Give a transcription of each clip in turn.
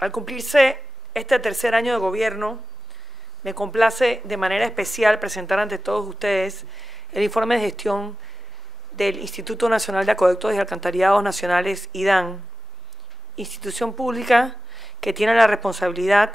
Al cumplirse este tercer año de gobierno, me complace de manera especial presentar ante todos ustedes el informe de gestión del Instituto Nacional de Acueductos y Alcantarillados Nacionales, IDAN, institución pública que tiene la responsabilidad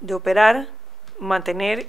de operar, mantener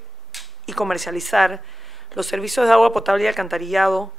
y comercializar los servicios de agua potable y alcantarillado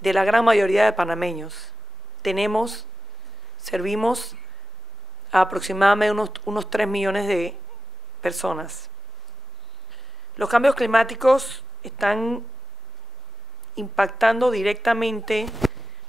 de la gran mayoría de panameños. Tenemos, servimos a aproximadamente unos, unos 3 millones de personas. Los cambios climáticos están impactando directamente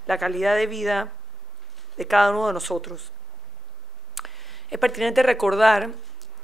la calidad de vida de cada uno de nosotros. Es pertinente recordar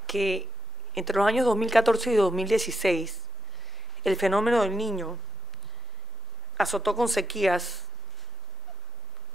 que entre los años 2014 y 2016, el fenómeno del niño azotó con sequías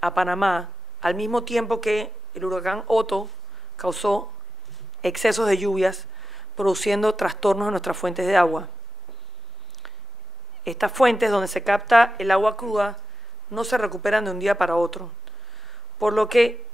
a Panamá, al mismo tiempo que el huracán Otto causó excesos de lluvias, produciendo trastornos en nuestras fuentes de agua. Estas fuentes donde se capta el agua cruda no se recuperan de un día para otro, por lo que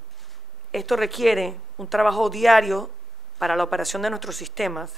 esto requiere un trabajo diario para la operación de nuestros sistemas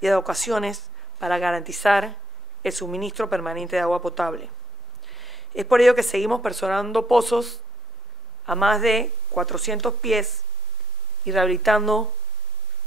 y de ocasiones para garantizar el suministro permanente de agua potable. Es por ello que seguimos personando pozos a más de 400 pies y rehabilitando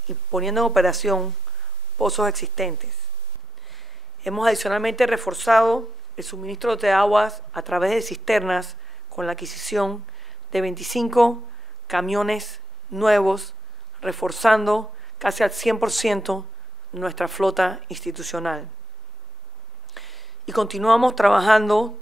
y poniendo en operación pozos existentes. Hemos adicionalmente reforzado el suministro de aguas a través de cisternas con la adquisición de 25 camiones nuevos, reforzando casi al 100% nuestra flota institucional. Y continuamos trabajando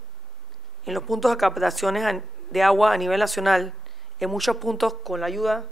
en los puntos de captaciones de agua a nivel nacional, en muchos puntos con la ayuda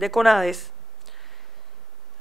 de CONADES,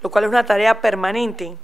lo cual es una tarea permanente,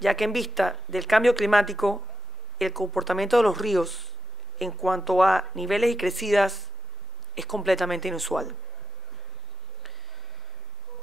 ya que en vista del cambio climático, el comportamiento de los ríos en cuanto a niveles y crecidas es completamente inusual.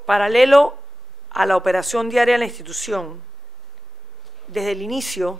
Paralelo a la operación diaria de la institución, desde el inicio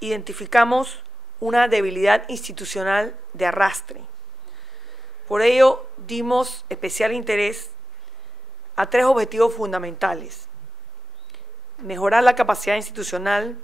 identificamos una debilidad institucional de arrastre. Por ello, dimos especial interés a tres objetivos fundamentales. Mejorar la capacidad institucional,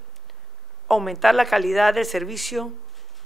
aumentar la calidad del servicio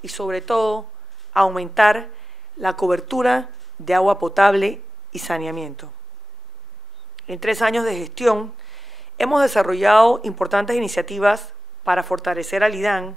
y sobre todo aumentar la cobertura de agua potable y saneamiento. En tres años de gestión hemos desarrollado importantes iniciativas para fortalecer al IDAN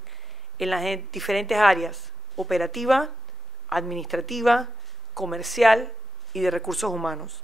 en las diferentes áreas, operativa, administrativa, comercial y de recursos humanos.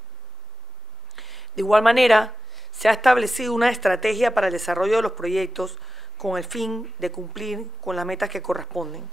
De igual manera, se ha establecido una estrategia para el desarrollo de los proyectos con el fin de cumplir con las metas que corresponden.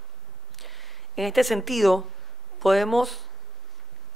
En este sentido, podemos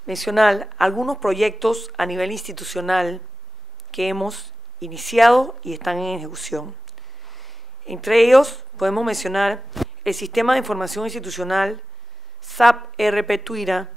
mencionar algunos proyectos a nivel institucional que hemos iniciado y están en ejecución. Entre ellos podemos mencionar el Sistema de Información Institucional SAP RP Tuira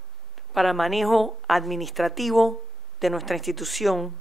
para manejo administrativo de nuestra institución,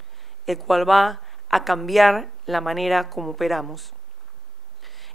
el cual va a cambiar la manera como operamos.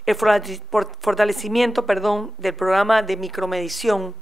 El fortalecimiento perdón, del programa de micromedición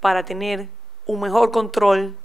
para tener un mejor control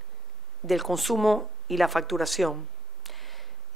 del consumo y la facturación.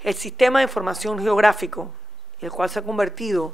El sistema de información geográfico, el cual se ha convertido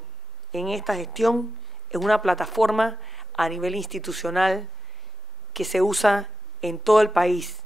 en esta gestión, en una plataforma a nivel institucional que se usa en todo el país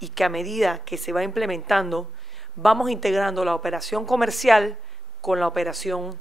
y que a medida que se va implementando, vamos integrando la operación comercial con la operación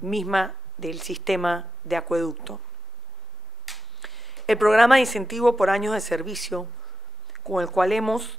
misma del sistema de acueducto. El programa de incentivo por años de servicio, con el cual hemos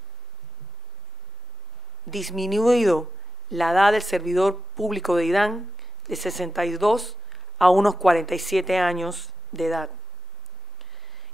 disminuido la edad del servidor público de IDAN de 62 a unos 47 años de edad.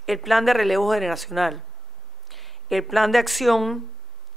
El plan de relevo generacional. El plan de acción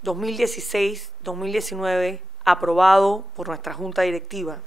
2016-2019 aprobado por nuestra Junta Directiva.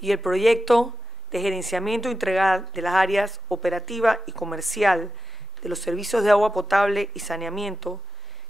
Y el proyecto de gerenciamiento integral de las áreas operativa y comercial de los servicios de agua potable y saneamiento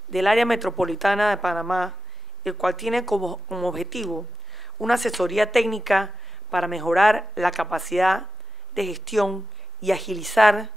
del área metropolitana de Panamá, el cual tiene como, objetivo una asesoría técnica para mejorar la capacidad de gestión y agilizar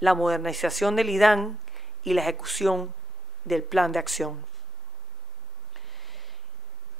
la modernización del IDAN y la ejecución del plan de acción.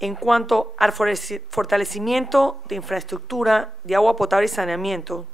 En cuanto al fortalecimiento de infraestructura de agua potable y saneamiento,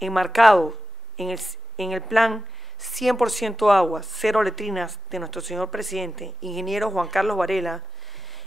enmarcado en el, plan 100% agua, cero letrinas de nuestro señor presidente, ingeniero Juan Carlos Varela,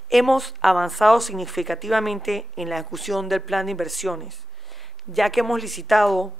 hemos avanzado significativamente en la ejecución del plan de inversiones, ya que hemos licitado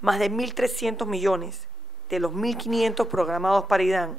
más de 1.300 millones de los 1.500 programados para IDAN.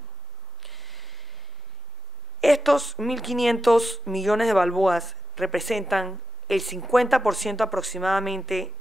Estos 1.500 millones de balboas representan el 50% aproximadamente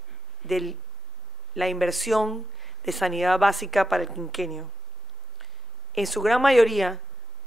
de la inversión de sanidad básica para el quinquenio. En su gran mayoría,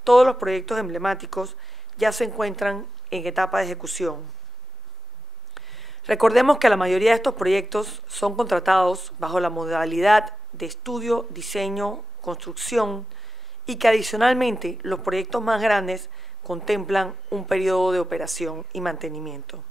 todos los proyectos emblemáticos ya se encuentran en etapa de ejecución. Recordemos que la mayoría de estos proyectos son contratados bajo la modalidad de estudio, diseño, construcción y que adicionalmente los proyectos más grandes contemplan un periodo de operación y mantenimiento.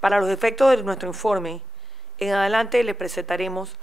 Para los efectos de nuestro informe, en adelante les presentaremos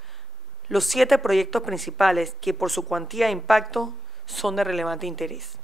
los siete proyectos principales que por su cuantía e impacto son de relevante interés.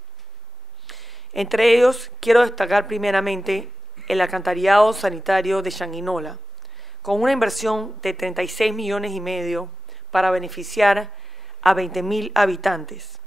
Entre ellos, quiero destacar primeramente el alcantarillado sanitario de Changuinola, con una inversión de 36 millones y medio para beneficiar a 20.000 habitantes.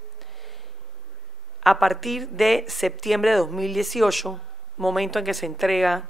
A partir de septiembre de 2018, momento en que se entrega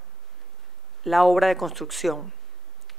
la obra de construcción.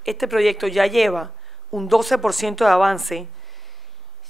Este proyecto ya lleva un 12% de avance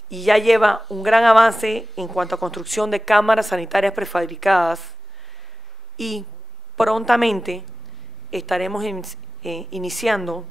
y ya lleva un gran avance en cuanto a construcción de cámaras sanitarias prefabricadas y prontamente estaremos eh, iniciando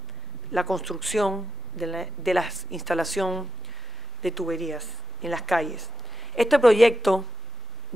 la construcción de la, de la instalación de tuberías en las calles. Este proyecto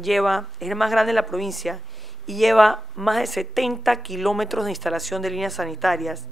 lleva, es el más grande de la provincia y lleva más de 70 kilómetros de instalación de líneas sanitarias,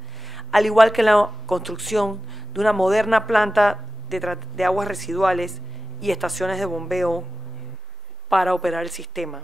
al igual que la construcción de una moderna planta de, aguas residuales y estaciones de bombeo para operar el sistema.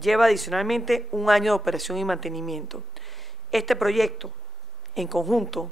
Lleva adicionalmente un año de operación y mantenimiento. Este proyecto, en conjunto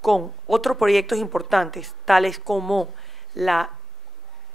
con otros proyectos importantes, tales como la,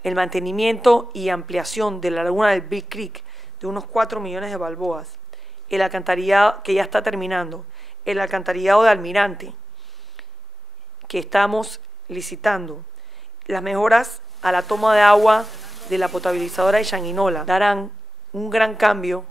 el mantenimiento y ampliación de la laguna del Big Creek de unos 4 millones de balboas, el alcantarillado que ya está terminando, el alcantarillado de Almirante, que estamos licitando. Las mejoras a la toma de agua de la potabilizadora de Changuinola darán un gran cambio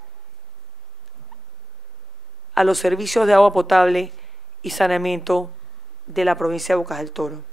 a los servicios de agua potable y saneamiento de la provincia de Bocas del Toro.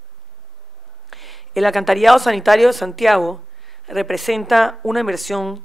El alcantarillado sanitario de Santiago representa una inversión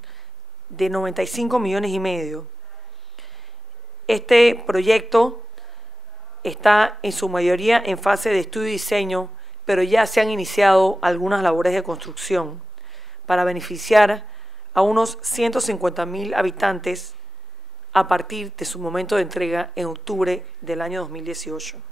de 95 millones y medio. Este proyecto está en su mayoría en fase de estudio y diseño, pero ya se han iniciado algunas labores de construcción para beneficiar a unos 150 mil habitantes a partir de su momento de entrega en octubre del año 2018.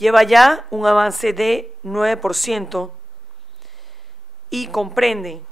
Lleva ya un avance de 9% y comprende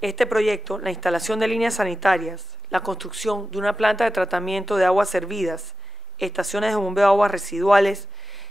este proyecto la instalación de líneas sanitarias, la construcción de una planta de tratamiento de aguas servidas, estaciones de bombeo de aguas residuales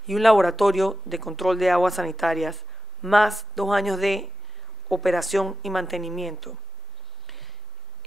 y un laboratorio de control de aguas sanitarias, más dos años de operación y mantenimiento.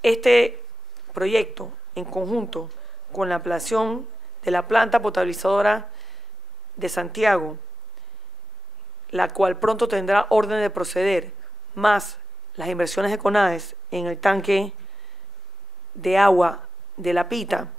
Este proyecto, en conjunto con la ampliación de la planta potabilizadora de Santiago, la cual pronto tendrá orden de proceder, más las inversiones de CONADES en el tanque de agua de la Pita,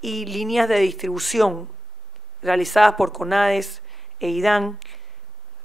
y líneas de distribución realizadas por CONADES e IDAN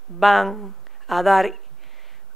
van a dar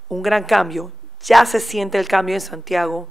un gran cambio. Ya se siente el cambio en Santiago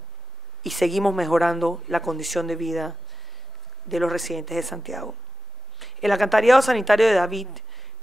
y seguimos mejorando la condición de vida de los residentes de Santiago. El alcantarillado sanitario de David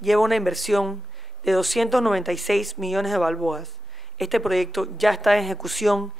lleva una inversión de 296 millones de balboas. Este proyecto ya está en ejecución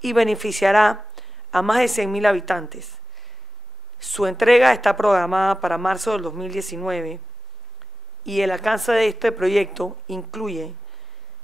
y beneficiará a más de 100.000 habitantes. Su entrega está programada para marzo del 2019 y el alcance de este proyecto incluye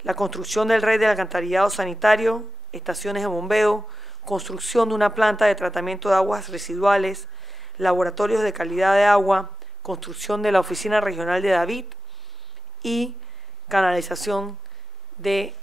la construcción del red de alcantarillado sanitario, estaciones de bombeo, construcción de una planta de tratamiento de aguas residuales, laboratorios de calidad de agua, construcción de la oficina regional de David y canalización de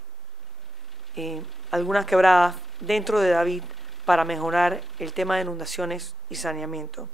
eh, algunas quebradas dentro de David para mejorar el tema de inundaciones y saneamiento,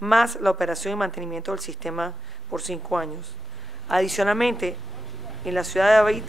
más la operación y mantenimiento del sistema por cinco años. Adicionalmente, en la ciudad de David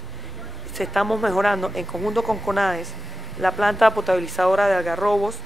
se estamos mejorando en conjunto con CONADES la planta potabilizadora de Algarrobos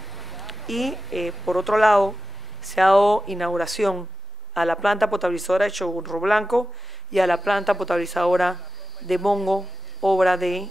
y eh, por otro lado se ha dado inauguración a la planta potabilizadora de Chogurro Blanco y a la planta potabilizadora de Mongo, obra de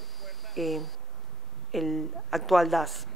eh, el actual DAS.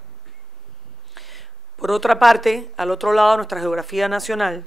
Por otra parte, al otro lado de nuestra geografía nacional,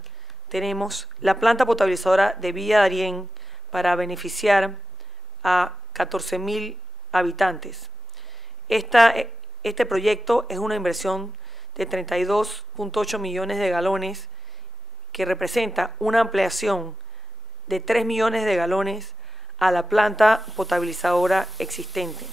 tenemos la planta potabilizadora de Villa Darién para beneficiar a 14.000 habitantes. este proyecto es una inversión de 32.8 millones de galones que representa una ampliación de 3 millones de galones a la planta potabilizadora existente.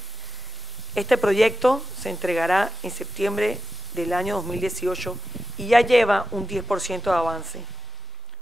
Este proyecto se entregará en septiembre del año 2018 y ya lleva un 10% de avance.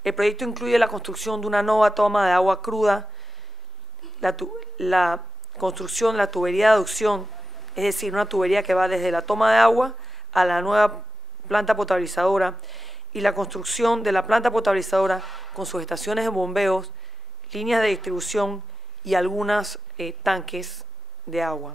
El proyecto incluye la construcción de una nueva toma de agua cruda, la, construcción de la tubería de aducción, es decir, una tubería que va desde la toma de agua a la nueva planta potabilizadora y la construcción de la planta potabilizadora con sus estaciones de bombeos, líneas de distribución y algunos eh, tanques de agua.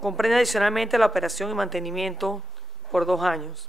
Comprende adicionalmente la operación y mantenimiento por dos años.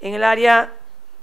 En el área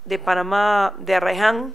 de Panamá de Arreján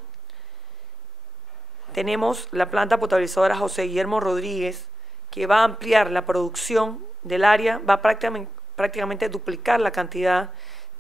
tenemos la planta potabilizadora José Guillermo Rodríguez que va a ampliar la producción del área, va a prácticamente, prácticamente duplicar la cantidad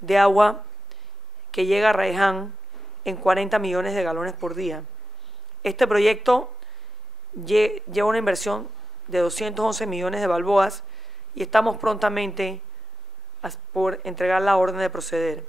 de agua que llega a Arreján en 40 millones de galones por día. Este proyecto lleva una inversión de 211 millones de balboas y estamos prontamente por entregar la orden de proceder.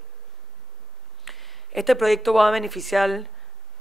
Este proyecto va a beneficiar,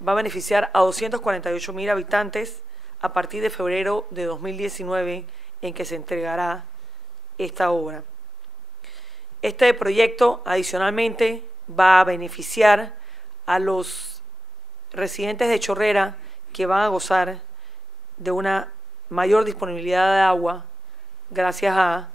va a, beneficiar a 248 mil habitantes a partir de febrero de 2019 en que se entregará esta obra. Este proyecto adicionalmente va a beneficiar a los residentes de Chorrera que van a gozar de una mayor disponibilidad de agua gracias a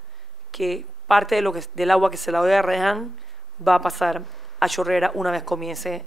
que parte de lo que, del agua que se la doy a Reján va a pasar a Chorrera una vez comience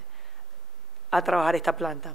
a trabajar esta planta.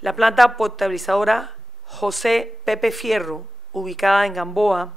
La planta potabilizadora José Pepe Fierro, ubicada en Gamboa,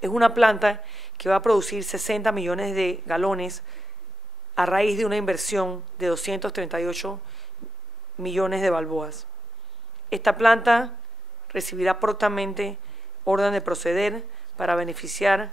es una planta que va a producir 60 millones de galones a raíz de una inversión de 238 millones de balboas. Esta planta recibirá prontamente orden de proceder para beneficiar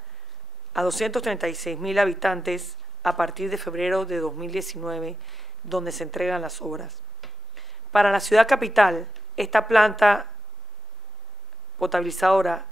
a 236 mil habitantes a partir de febrero de 2019, donde se entregan las obras. Para la ciudad capital, esta planta potabilizadora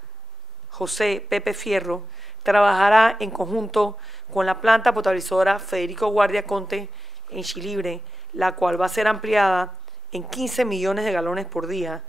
José Pepe Fierro trabajará en conjunto con la planta potabilizadora Federico Guardia Conte en Chilibre, la cual va a ser ampliada en 15 millones de galones por día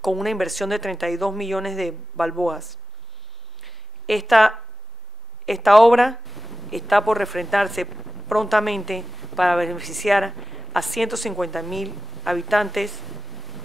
con una inversión de 32 millones de balboas. Esta, esta obra está por refrentarse prontamente para beneficiar a 150 mil habitantes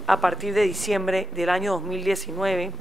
a partir de diciembre del año 2019,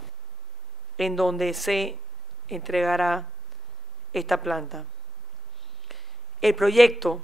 en donde se entregará esta planta. El proyecto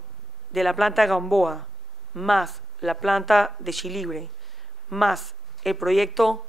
de la planta Gamboa más la planta de Chilibre más el proyecto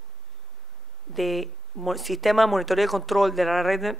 de sistema de monitoreo y control de la red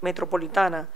metropolitana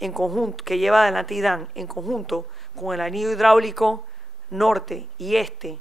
en conjunto que lleva adelante IDAN en conjunto con el anillo hidráulico norte y este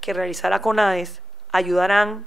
que realizará CONADES ayudarán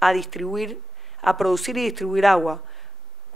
a distribuir, a producir y distribuir agua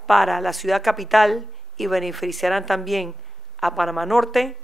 para la ciudad capital y beneficiarán también a Panamá Norte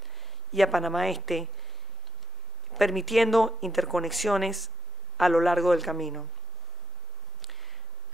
y a Panamá Este permitiendo interconexiones a lo largo del camino.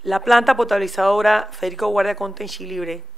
La planta potabilizadora Federico Guardia Conte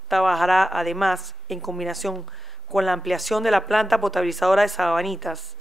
trabajará además en combinación con la ampliación de la planta potabilizadora de Sabanitas,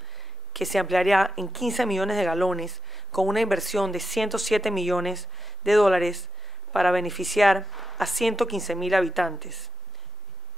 que se ampliaría en 15 millones de galones con una inversión de 107 millones de dólares para beneficiar a 115 mil habitantes.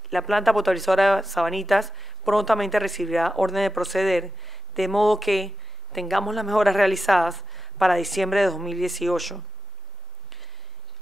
La planta potabilizadora Sabanitas prontamente recibirá orden de proceder de modo que tengamos las mejoras realizadas para diciembre de 2018.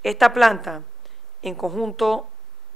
Esta planta, en conjunto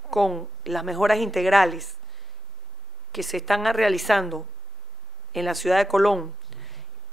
con las mejoras integrales que se están realizando en la ciudad de Colón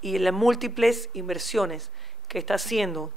y las múltiples inversiones que está haciendo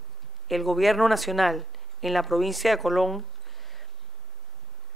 el gobierno nacional en la provincia de Colón,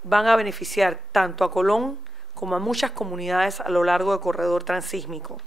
van a beneficiar tanto a Colón como a muchas comunidades a lo largo del corredor transísmico.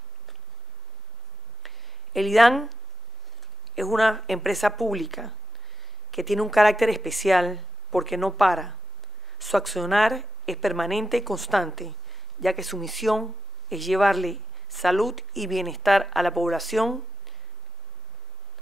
El IDAN es una empresa pública que tiene un carácter especial porque no para. Su accionar es permanente y constante, ya que su misión es llevarle salud y bienestar a la población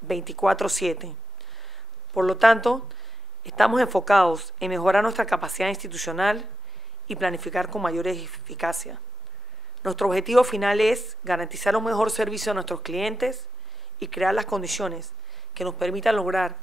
24/7. Por lo tanto, estamos enfocados en mejorar nuestra capacidad institucional y planificar con mayor eficacia. Nuestro objetivo final es garantizar un mejor servicio a nuestros clientes y crear las condiciones que nos permitan lograr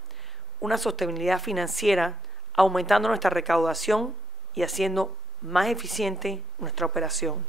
una sostenibilidad financiera, aumentando nuestra recaudación y haciendo más eficiente nuestra operación.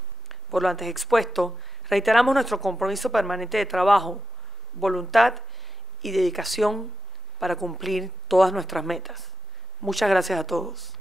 Por lo antes expuesto, reiteramos nuestro compromiso permanente de trabajo, voluntad y dedicación para cumplir todas nuestras metas. Muchas gracias a todos.